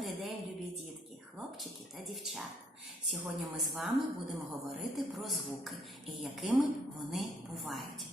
Добрий день, любі дітки, хлопчики та дівчата. Сьогодні ми з вами будемо говорити про звуки і якими вони бувають.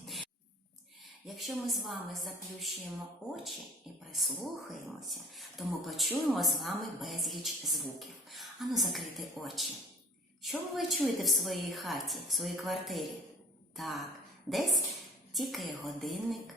Якщо ми з вами заплющуємо очі і прислухаємося, то ми почуємо з вами безліч звуків. Ану, закрити очі. Що ви чуєте в своїй хаті, в своїй квартирі? Так, десь тікає годинник,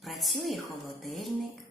працює холодильник,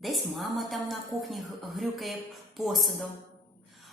десь мама там на кухні грюкає посудом.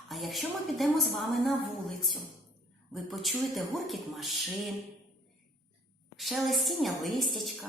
А якщо ми підемо з вами на вулицю, ви почуєте гуркіт машин, шелестіння листячка,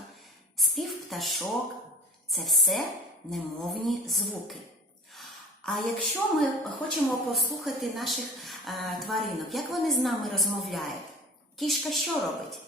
спів пташок це все немовні звуки. А якщо ми хочемо послухати наших е, тваринок, як вони з нами розмовляють? Кішка що робить?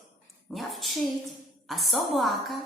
Нявчить, а собака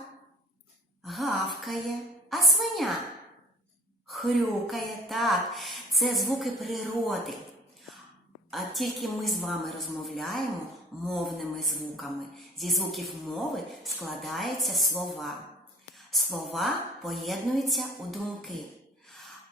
гавкає, а свиня хрюкає. Так, це звуки природи. А тільки ми з вами розмовляємо мовними звуками. Зі звуків мови складаються слова. Слова поєднуються у думки.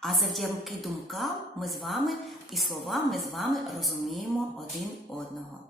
А завдяки думкам ми з вами і словам ми з вами розуміємо один одного.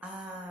А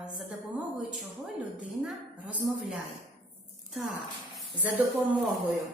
за допомогою чого людина розмовляє? Так, за допомогою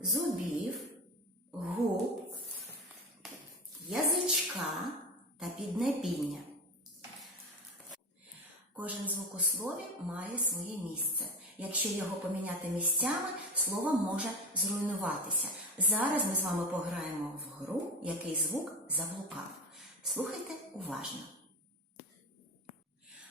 зубів, губ, язичка та піднебіння. Кожен звук у слові має своє місце. Якщо його поміняти місцями, слово може зруйнуватися. Зараз ми з вами пограємо в гру, який звук заблукав. Слухайте уважно.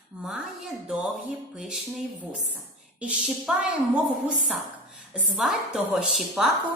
Має довгі пишний вуса і щіпає, мов гусак. Звать того щіпаку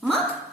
мак.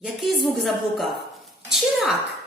Який звук заблукав? Чи рак?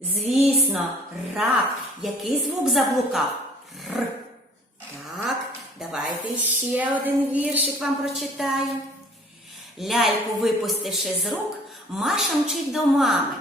Звісно, рак. Який звук заблукав? Р. Так, давайте ще один віршик вам прочитаю. Ляльку випустивши з рук, Маша мчить до мами.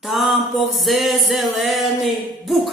Там повзе зелений бук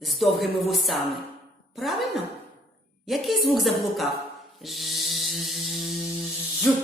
з довгими вусами. Правильно? Який звук заблукав? Ж.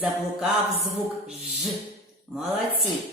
Заблукав звук Ж. Молодці.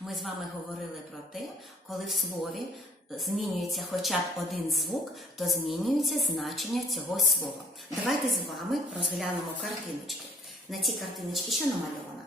Ми з вами говорили про те, коли в слові змінюється хоча б один звук, то змінюється значення цього слова. Давайте з вами розглянемо картиночки. На цій картиночці що намальовано?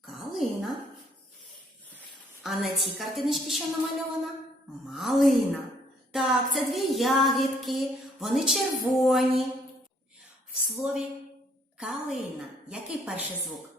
Калина. А на цій картиночці що намальовано? Малина. Так, це дві ягідки, вони червоні. В слові калина. Який перший звук?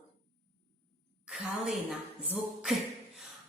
Калина, звук К.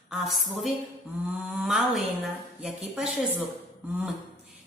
А в слові малина. Який перший звук? М.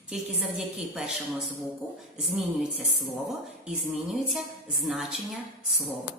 Тільки завдяки першому звуку змінюється слово і змінюється значення слова.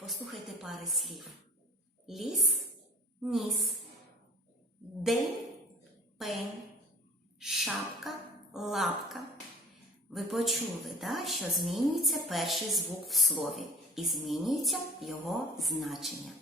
Послухайте пари слів. Ліс, ніс, день, пень, шапка, лапка. Ви почули, да, що змінюється перший звук в слові і змінюється його значення.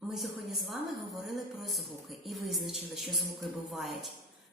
Ми сьогодні з вами говорили про звуки і визначили, що звуки бувають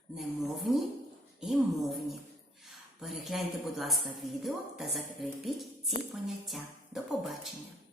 немовні і мовні. Перегляньте, будь ласка, відео та закріпіть ці поняття. До побачення!